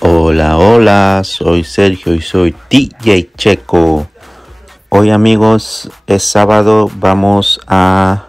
Hola, hola, soy Sergio y soy DJ Checo. Hoy amigos es sábado, vamos a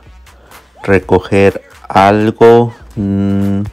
recoger algo. Mm,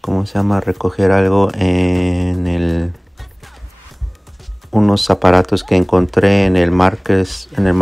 ¿Cómo se llama? Recoger algo en el unos aparatos que encontré en el market en el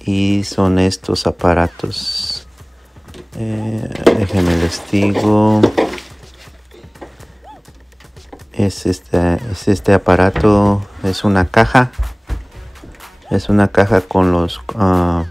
y son estos aparatos eh, déjenme les es este es este aparato es una caja es una caja con los uh,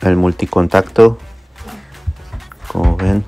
el multicontacto como ven.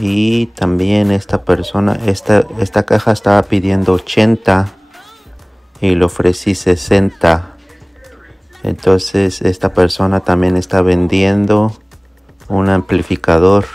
Y también esta persona esta esta caja estaba pidiendo 80 y le ofrecí 60 entonces esta persona también está vendiendo un amplificador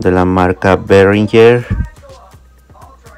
de la marca Behringer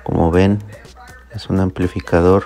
como ven es un amplificador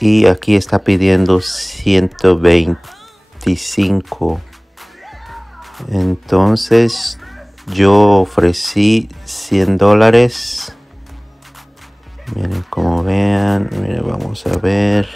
y aquí está pidiendo 125 entonces yo ofrecí 100 dólares. Miren como vean. Miren, vamos a ver.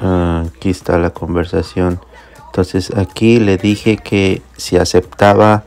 Ah, aquí está la conversación. Entonces aquí le dije que si aceptaba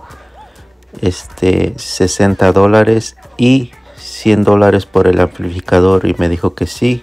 este 60 dólares y 100 dólares por el amplificador y me dijo que sí.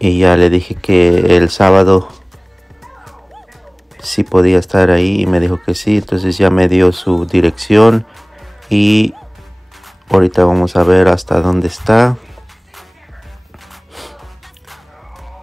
Y ya le dije que el sábado si podía estar ahí y me dijo que sí. Entonces ya me dio su dirección y ahorita vamos a ver hasta dónde está.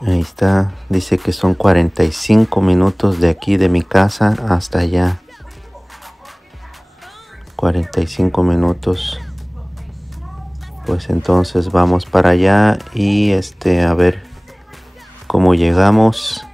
Ahí está. Dice que son 45 minutos de aquí de mi casa hasta allá. 45 minutos. Pues entonces vamos para allá y este a ver cómo llegamos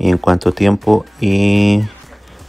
y en cuánto tiempo y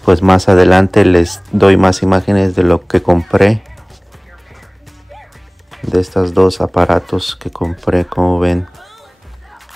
pues más adelante les doy más imágenes de lo que compré de estos dos aparatos que compré como ven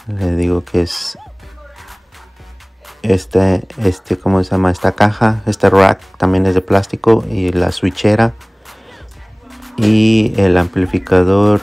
le digo que es este este cómo se llama esta caja este rack también es de plástico y la switchera y el amplificador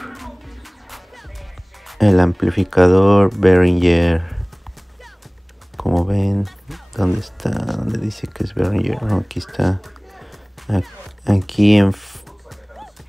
el amplificador Behringer. Como ven dónde está donde dice que es Behringer no, aquí está. Aquí en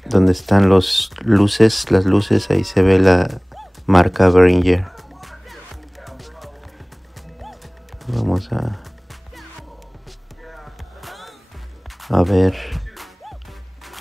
donde están los luces las luces ahí se ve la marca Behringer vamos a a ver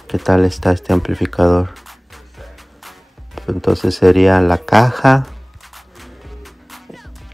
qué tal está este amplificador entonces sería la caja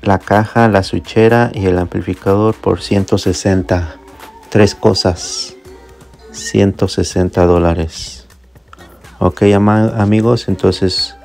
la caja, la switchera y el amplificador por 160. Tres cosas. 160 dólares. Ok amigos, entonces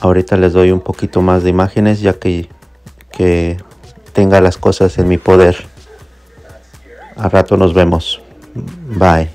ahorita les doy un poquito más de imágenes ya que, que tenga las cosas en mi poder. A rato nos vemos. Bye.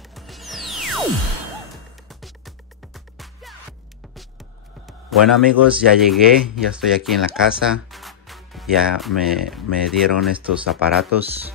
Bueno amigos, ya llegué, ya estoy aquí en la casa ya me, dieron estos aparatos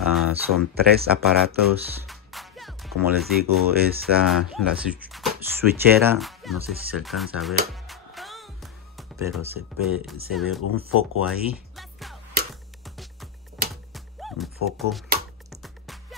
ah, son tres aparatos como les digo es la switchera no sé si se alcanza a ver pero se ve, se ve un foco ahí un foco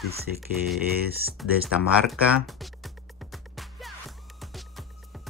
dice que es de esta marca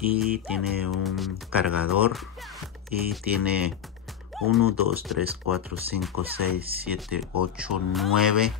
y tiene un cargador y tiene 1, 2, 3, 4, 5, 6, 7, 8, 9.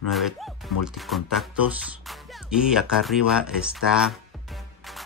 9 multicontactos. Y acá arriba está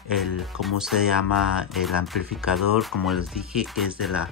el, ¿cómo se llama? El amplificador, como les dije, que es de la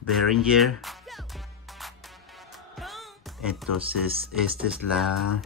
Behringer. Entonces, esta es la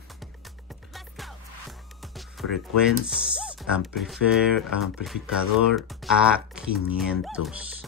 frecuencia amplificador A500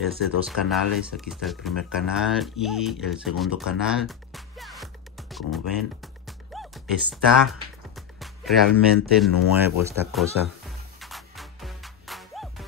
es de dos canales aquí está el primer canal y el segundo canal. Como ven está realmente nuevo esta cosa.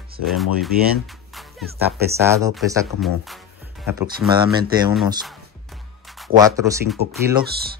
Se ve muy bien está pesado pesa como aproximadamente unos 4 o 5 kilos.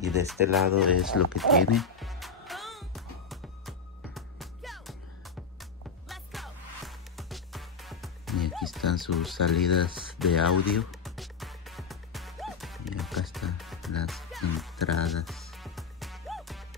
Y de este lado es lo que tiene. Y aquí están sus salidas de audio. Y acá están las entradas.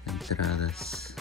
Entradas.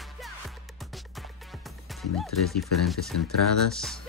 Tiene tres diferentes entradas.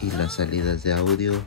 Y las salidas de audio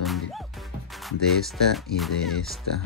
son de esta y de esta.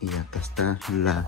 Y acá está la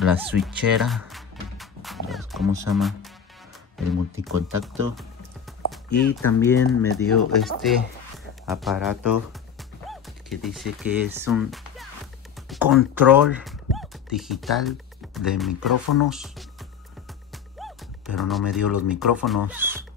la switchera ¿cómo se llama? El multicontacto. Y también me dio este aparato que dice que es un control digital de micrófonos. Pero no me dio los micrófonos.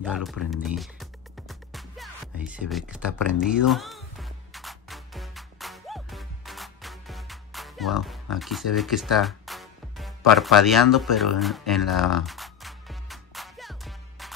Ya lo prendí. Ahí se ve que está prendido. Wow, aquí se ve que está parpadeando, pero en, la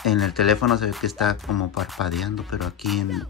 en el teléfono se ve que está como parpadeando, pero aquí en,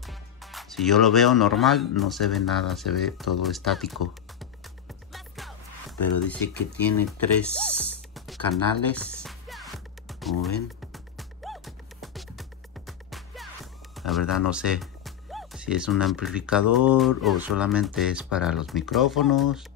si yo lo veo normal no se ve nada, se ve todo estático. Pero dice que tiene tres canales, como ven. La verdad no sé si es un amplificador o solamente es para los micrófonos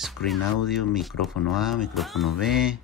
Screen audio, micrófono A, micrófono B.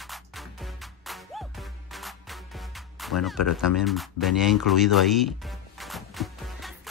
Bueno, pero también venía incluido ahí.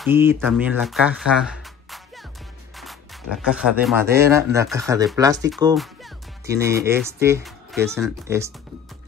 Y también la caja. La caja de madera, la caja de plástico. Tiene este, que es,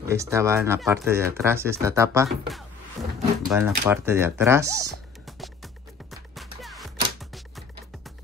esta va en la parte de atrás, esta tapa. Va en la parte de atrás.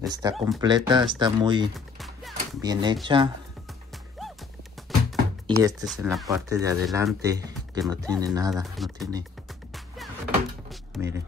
Está completa, está muy bien hecha. Y este es en la parte de adelante que no tiene nada no tiene miren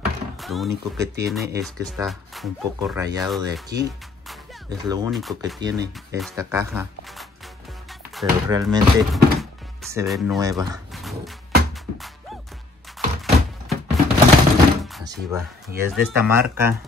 lo único que tiene es que está un poco rayado de aquí. Es lo único que tiene esta caja. Pero realmente se ve nueva y es de esta marca.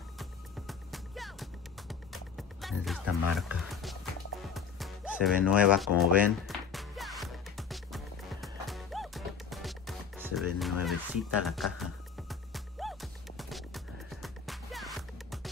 Es de esta marca. Se ve nueva como ven. Se ve nuevecita la caja.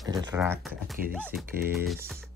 El rack aquí dice que es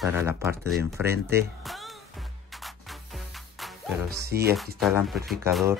para la parte de enfrente. Pero sí aquí está el amplificador.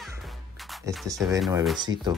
Este se ve nuevecito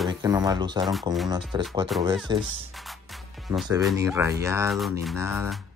se ve que nomás lo usaron como unas 3 4 veces. No se ve ni rayado ni nada.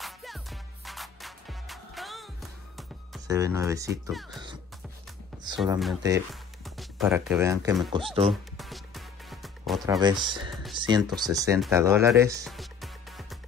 Se ve nuevecito. Solamente para que vean que me costó otra vez 160 dólares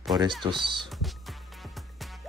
por estos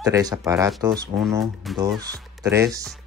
tres aparatos. 1 2 3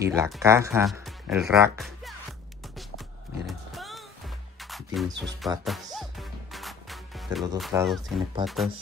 y la caja el rack sus patas de los dos lados tiene patas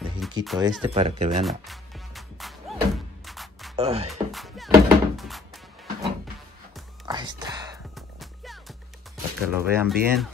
Dejen quito este para que vean. Ahí está. Para que lo vean bien.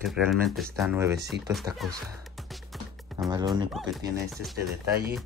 Que realmente está nuevecito esta cosa. Nada más lo único que tiene es este detalle.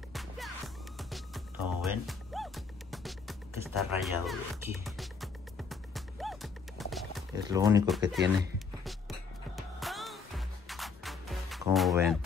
Como ven. Está rayado de aquí. Es lo único que tiene. como ven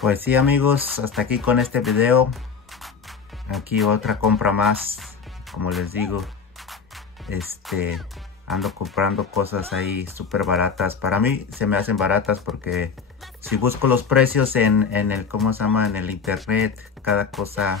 pues sí amigos hasta aquí con este video aquí otra compra más como les digo este ando comprando cosas ahí súper baratas para mí se me hacen baratas porque si busco los precios en, en el cómo se llama en el internet cada cosa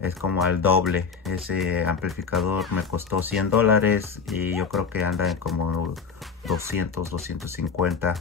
es como al doble. Ese amplificador me costó 100 dólares y yo creo que anda en como 200 250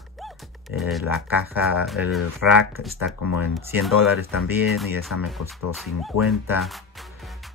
eh, la caja el rack está como en 100 dólares también y esa me costó 50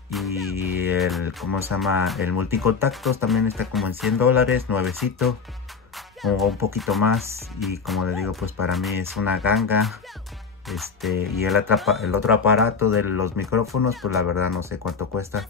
y el cómo se llama el multicontactos también está como en 100 dólares nuevecito un poquito más y como le digo pues para mí es una ganga Este, y el, el otro aparato de los micrófonos, pues la verdad no sé cuánto cuesta.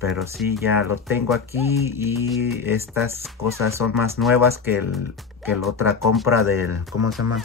Pero sí, ya lo tengo aquí y estas cosas son más nuevas que, el, que la otra compra del, ¿cómo se llama?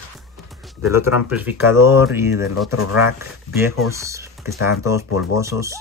Del otro amplificador y del otro rack viejos que estaban todos polvosos.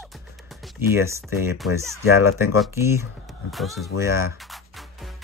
Y este, pues ya la tengo aquí. Entonces voy a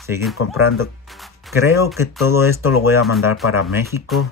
seguir comprando. Creo que todo esto lo voy a mandar para México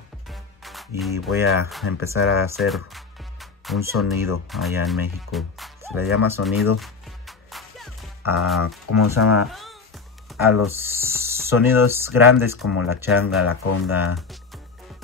y voy a empezar a hacer un sonido allá en México. Se le llama sonido a, ¿cómo se llama? A los sonidos grandes como la changa, la conga,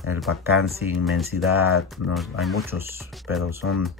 el vacancy, inmensidad. No, hay muchos, pero son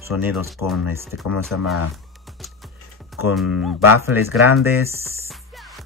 sonidos con este, ¿cómo se llama? Con baffles grandes.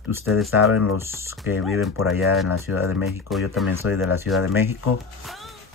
Ustedes saben, los que viven por allá en la Ciudad de México. Yo también soy de la Ciudad de México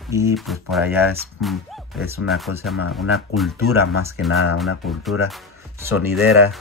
y pues por allá es, mm, es una cosa, llama una cultura más que nada, una cultura sonidera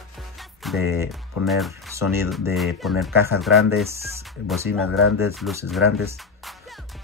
de poner sonido, de poner cajas grandes, bocinas grandes, luces grandes.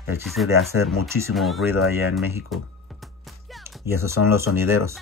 El chiste de hacer muchísimo ruido allá en México. Y esos son los sonideros.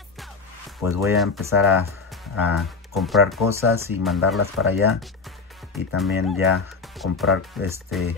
Pues voy a empezar a, a comprar cosas y mandarlas para allá. Y también ya comprar este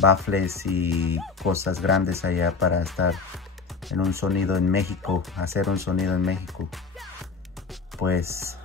baffles y cosas grandes allá para estar en un sonido en México, hacer un sonido en México. Pues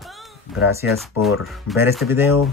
gracias por ver este video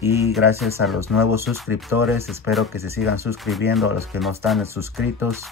y gracias a los nuevos suscriptores. Espero que se sigan suscribiendo a los que no están suscritos.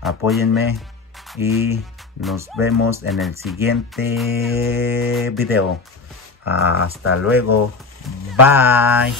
Apóyenme y nos vemos en el siguiente video. Hasta luego. Bye.